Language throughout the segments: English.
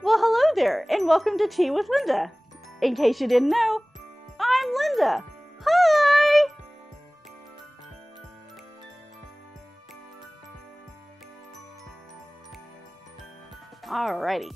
Well, hello there, and welcome to Tea with Linda. In case you didn't know, I'm Linda. Hi! Alrighty,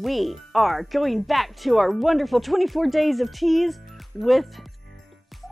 we are going back to our wonderful 24 days of teas with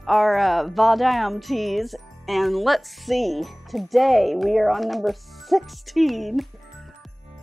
our uh, teas. And let's see, today we are on number 16.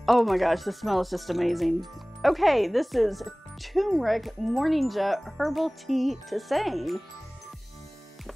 Oh my gosh, the smell is just amazing. Okay, this is turmeric moringa herbal tea tisane.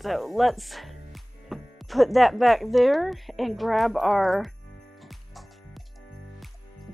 So let's put that back there and grab our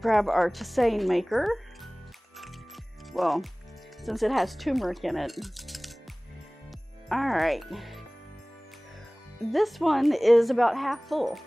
grab our tisane maker. Well, since it has turmeric in it. All right. This one is about half full.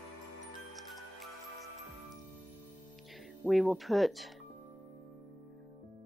We will put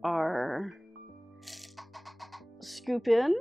our scoop in.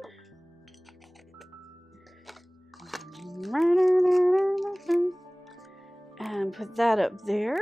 And put that up there.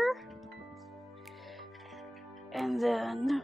And then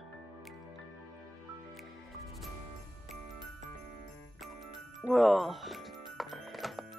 well,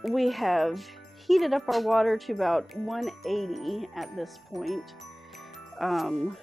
we have heated up our water to about 180 at this point. Um,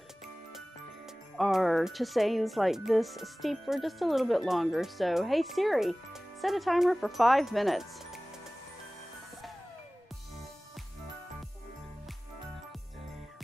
our tisanes like this steep for just a little bit longer. So, hey Siri, set a timer for five minutes.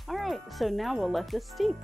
All right, so now we'll let this steep.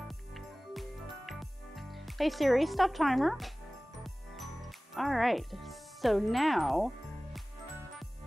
Hey Siri, stop timer. All right, so now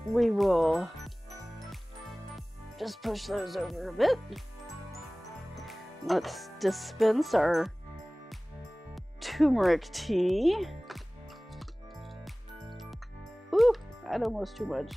we will just push those over a bit. Let's dispense our turmeric tea. Ooh, I almost too much.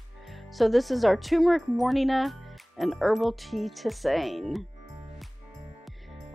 So this is our turmeric moringa and herbal tea tisane.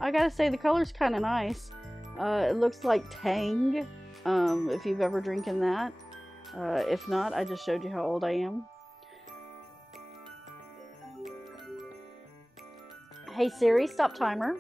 I gotta say the color's kind of nice. Uh, it looks like Tang, um, if you've ever drinking that. Uh, if not, I just showed you how old I am. Hey Siri, stop timer.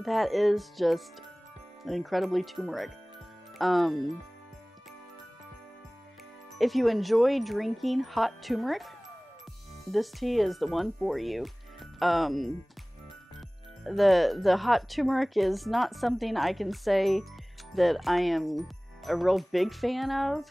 That is just incredibly turmeric. Um, if you enjoy drinking hot turmeric, this tea is the one for you. Um, the the hot turmeric is not something I can say that I am a real big fan of.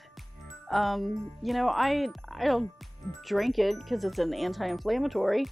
Um, you know, I I don't drink it because it's an anti-inflammatory.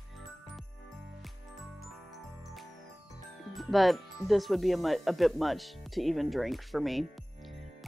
But this would be a, a bit much to even drink for me.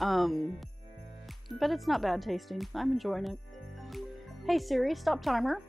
Um, but it's not bad tasting. I'm enjoying it. Hey Siri, stop timer.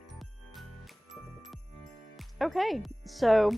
Okay, so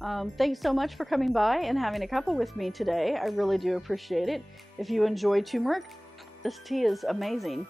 um, thanks so much for coming by and having a couple with me today. I really do appreciate it. If you enjoy turmeric, this tea is amazing.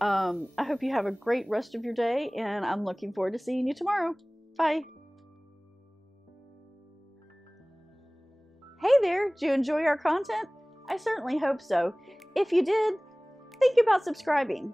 Um, I hope you have a great rest of your day, and I'm looking forward to seeing you tomorrow. Bye. Hey there, did you enjoy our content? I certainly hope so. If you did, think about subscribing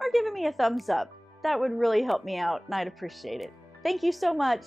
or giving me a thumbs up. That would really help me out, and I'd appreciate it. Thank you so much.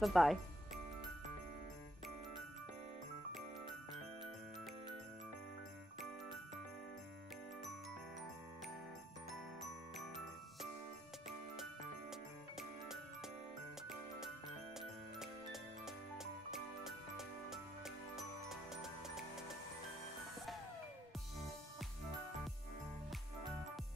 Bye bye.